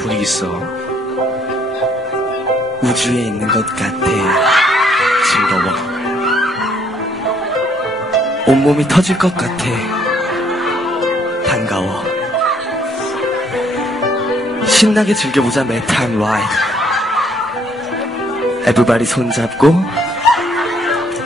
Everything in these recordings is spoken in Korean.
분위기 있어. 우주에 있는 것 같아. 즐거워. 온몸이 터질 것 같아. 반가워. 신나게 즐겨보자 메탄 라이드. 에브바리 손잡고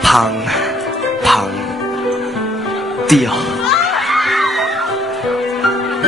방, 방, 뛰어.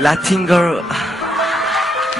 Latin girl,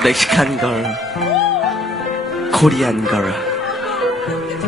Mexican girl, Korean girl,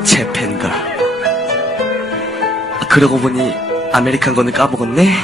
Japan girl. 그러고 보니 American girl은 까먹었네.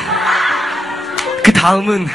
그 다음은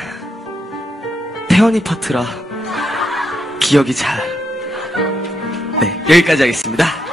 태연이 파트라 기억이 잘. 네, 여기까지 하겠습니다.